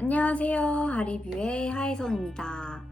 안녕하세요. 하리뷰의 하이선입니다.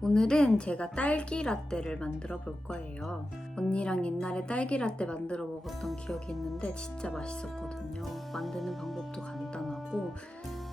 오늘은 제가 딸기 라떼를 만들어 볼 거예요. 언니랑 옛날에 딸기 라떼 만들어 먹었던 기억이 있는데 진짜 맛있었거든요. 만드는 방법도 간단하고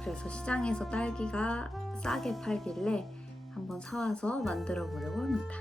그래서 시장에서 딸기가 싸게 팔길래 한번 사와서 만들어 보려고 합니다.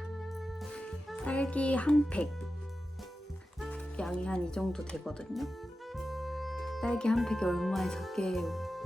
딸기 한 팩. 양이 한 이 정도 되거든요. 딸기 한 팩이 얼마에 샀게요?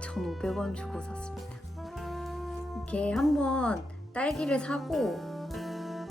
2,500원 주고 샀습니다. 이렇게 한번 딸기를 사고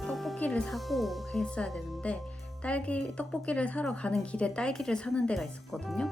떡볶이를 사고 했어야 되는데 딸기 떡볶이를 사러 가는 길에 딸기를 사는 데가 있었거든요.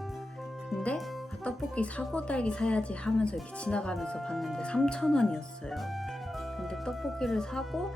근데 아, 떡볶이 사고 딸기 사야지 하면서 이렇게 지나가면서 봤는데 3,000원이었어요. 근데 떡볶이를 사고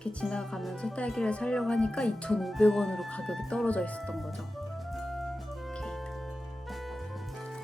이렇게 지나가면서 딸기를 사려고 하니까 2,500원으로 가격이 떨어져 있었던 거죠.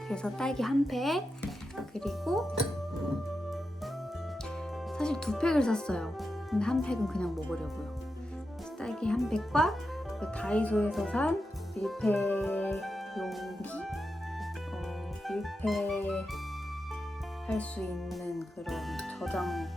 그래서 딸기 한 팩, 그리고 사실 두 팩을 샀어요. 근데 한 팩은 그냥 먹으려고요. 딸기 한 팩과 그 다이소에서 산 밀폐 용기, 어, 밀폐 할 수 있는 그런 저장할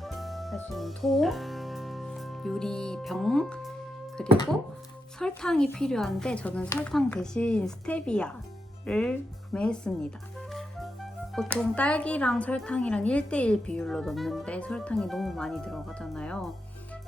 수 있는 통, 유리병, 그리고 설탕이 필요한데 저는 설탕 대신 스테비아 를 구매했습니다. 보통 딸기랑 설탕이랑 1대1 비율로 넣는데 설탕이 너무 많이 들어가잖아요.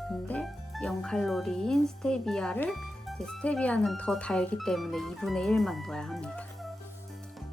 근데 0칼로리인 스테비아를 스테비아는 더 달기 때문에 2분의 1만 넣어야 합니다.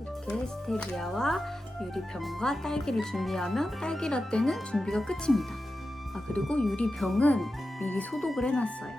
이렇게 스테비아와 유리병과 딸기를 준비하면 딸기 라떼는 준비가 끝입니다. 아 그리고 유리병은 미리 소독을 해놨어요.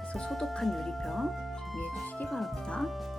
그래서 소독한 유리병 준비해 주시기 바랍니다.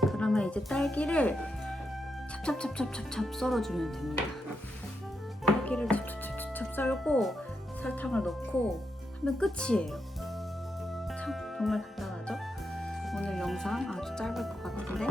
그러면 이제 딸기를 찹찹찹찹찹찹 썰어주면 됩니다. 딸기를 찹찹찹찹 썰고 설탕을 넣고 하면 끝이에요. 참 정말 간단하죠? 오늘 영상 아주 짧을 것 같은데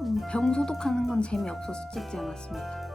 음, 병 소독하는 건 재미없어서 찍지 않았습니다.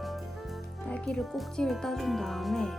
딸기를 꼭지를 따준 다음에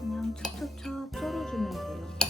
그냥 찹찹찹 썰어주면 돼요.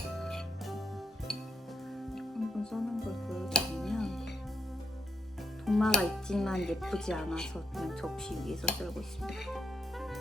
동마가 있지만 예쁘지 않아서 그냥 접시 위에서 썰고 있습니다.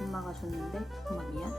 엄마가 줬는데 엄마 미안.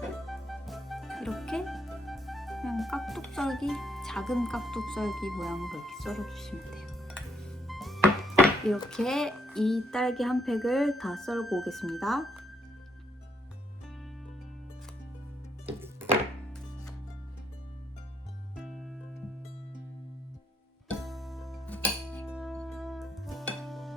이렇게 그냥 깍둑썰기 작은 깍둑썰기 모양으로 이렇게 썰어주시면 돼요. 이렇게 이 딸기 한 팩을 다 썰고 오겠습니다.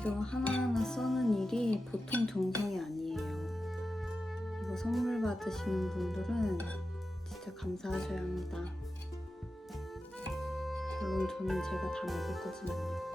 이거 하나하나 써는 일이 보통 정성이 아니에요. 이거 선물 받으시는 분들은 진짜 감사하셔야 합니다. 물론 저는 제가 다 먹을 거지만요.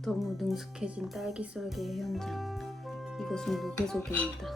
너무 능숙해진 딸기 썰기의 현장. 이것은 무계속입니다.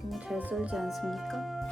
너무 잘 썰지 않습니까?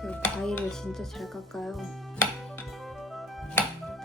제가 과일을 진짜 잘 깎아요.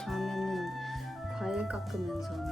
다음에는 과일 깎으면서 한번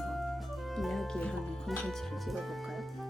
이야기하는 콘텐츠를 찍어볼까요?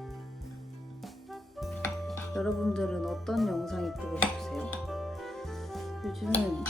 여러분들은 어떤 영상이 보고 싶으세요? 요즘은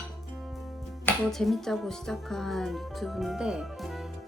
더 재밌자고 시작한 유튜브인데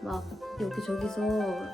막 여기저기서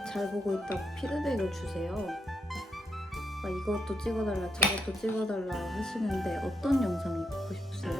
잘 보고 있다고 피드백을 주세요. 막 이것도 찍어달라 저것도 찍어달라 하시는데 어떤 영상이 보고 싶으세요?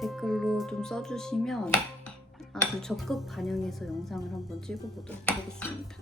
댓글로 좀 써주시면 아주 적극 반영해서 영상을 한번 찍어보도록 하겠습니다.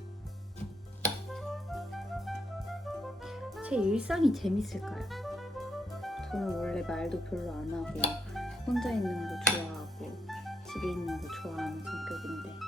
제 일상이 재밌을까요? 저는 원래 말도 별로 안 하고 혼자 있는 거 좋아하고 집에 있는 거 좋아하는 성격인데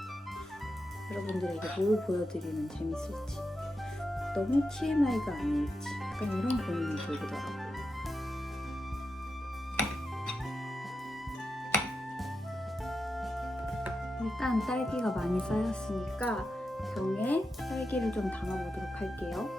여러분들에게 뭘 보여드리면 재밌을지 너무 TMI가 아닐지 약간 이런 고민이 들더라고요. 일단 딸기가 많이 쌓였으니까 병에 딸기를 좀 담아보도록 할게요.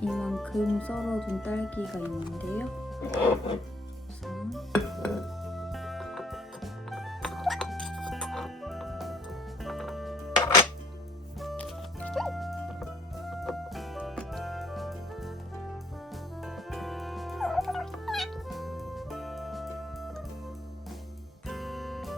이만큼 썰어둔 딸기가 있는데요.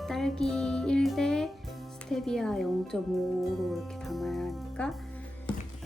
딸기 1대 스테비아 0.5로 이렇게 담아야 하니까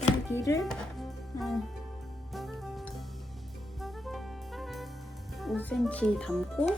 딸기를 한 5cm 담고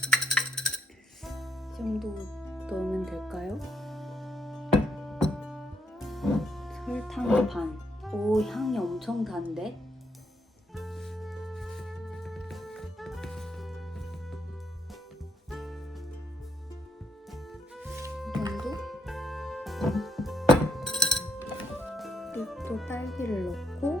딸기를 넣고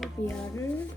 스테비아를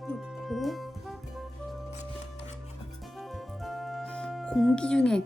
넣고 공기 중에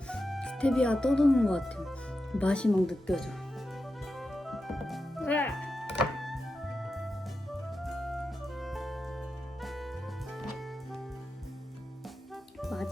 스테비아 떠도는 것 같아요. 맛이 막 느껴져.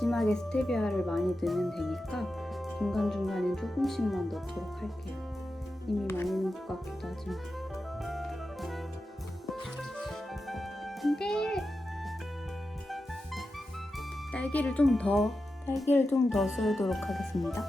마지막에 스테비아를 많이 넣으면 되니까 중간중간에 조금씩만 넣도록 할게요. 이미 많이 넣은 것 같기도 하지만. 근데 딸기를 좀 더, 딸기를 좀 더 썰도록 하겠습니다.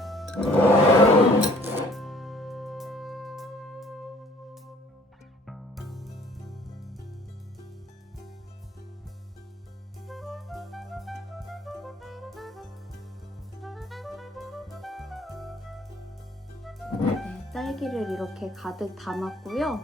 딸기를 이렇게 가득 담았고요.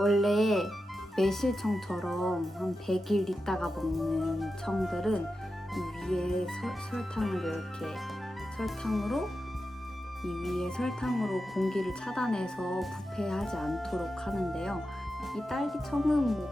원래 매실청처럼 한 100일 있다가 먹는 청들은 이 위에 설, 설탕을 이렇게 설탕으로 이 위에 설탕으로 공기를 차단해서 부패하지 않도록 하는데요. 이 딸기청은 뭐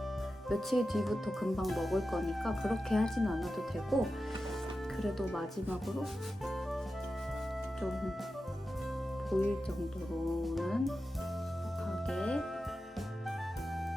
며칠 뒤부터 금방 먹을 거니까 그렇게 하진 않아도 되고 그래도 마지막으로 좀 보일 정도로는 하게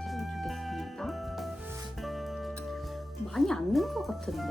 채워주겠습니다. 많이 안 넣은 것 같은데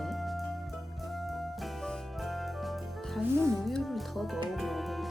달면 우유를 더 넣으면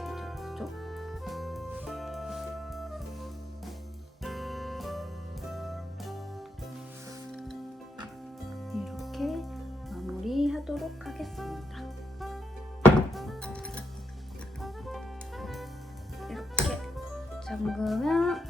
잠그면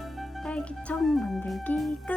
딸기청 만들기 끝!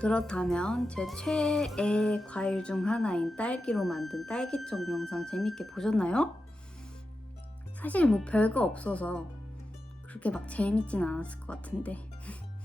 그렇다면 제 최애 과일 중 하나인 딸기로 만든 딸기청 영상 재밌게 보셨나요? 사실 뭐 별거 없어서 그렇게 막 재밌진 않았을 것 같은데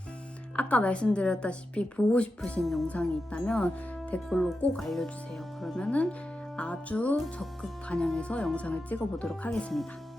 아까 말씀드렸다시피 보고 싶으신 영상이 있다면 댓글로 꼭 알려주세요. 그러면은 아주 적극 반영해서 영상을 찍어보도록 하겠습니다.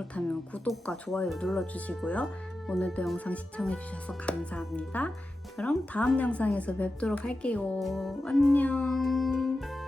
그렇다면 구독과 좋아요 눌러주시고요. 오늘도 영상 시청해주셔서 감사합니다. 그럼 다음 영상에서 뵙도록 할게요. 안녕.